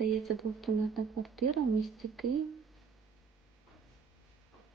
Здається, двокімнатна квартира в місті Київ.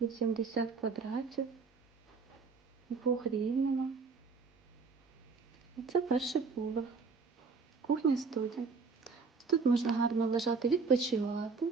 80 квадратів. Двохрівнева. Це перший поверх. Кухня студія. Тут можна гарно лежати, відпочивати.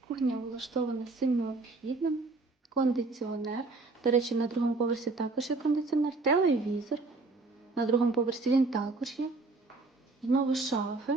Кухня влаштована всім необхідним. Кондиціонер. До речі, на другому поверсі також є кондиціонер, телевізор. На другому поверсі він також є. Знову шафи.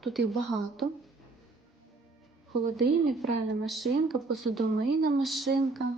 Тут їх багато. Холодильник, пральна машинка, посудомийна машинка.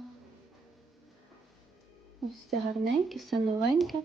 Ось все гарненьке, все новеньке.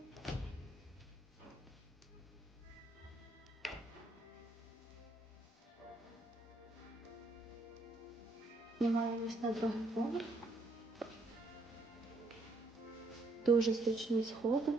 Знімаємось на другий поверх. Дуже зручні сходи.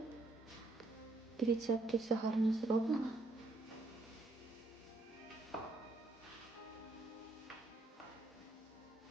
Дивіться, як все гарно зроблено.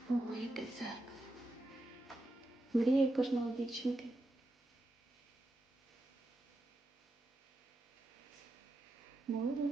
О, яке зеркало. Мрія кожного дівчинки. Море,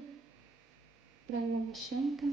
пральна машинка.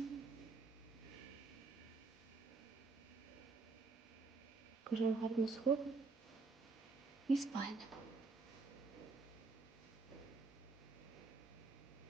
Кожен гарно сход. І спальня.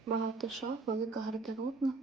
Багато шаф, велика гардеробна.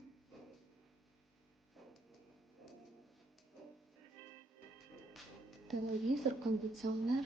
Телевізор, кондиціонер.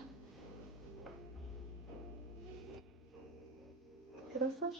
Красаж.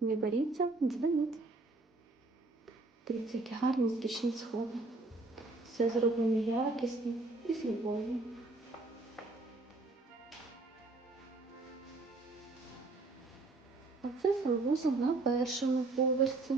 Не боріться, дзвоніть. Дивіться, які гарні зручні сходи. Все зроблено якісно і з любов'ю. А це санвузол на першому поверсі.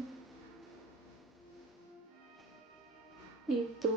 І тут.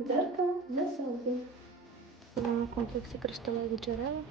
Дзеркало для селфі. Цьому комплексі кришталеві джерела.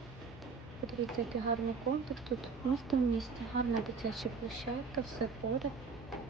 Подивіться, який гарний комплекс. Тут місто в місті, гарна дитяча площадка, все поряд.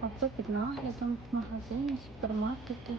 Авто під наглядом, магазини, супермаркети.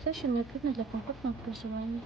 Все, що необхідно для комфортного проживання.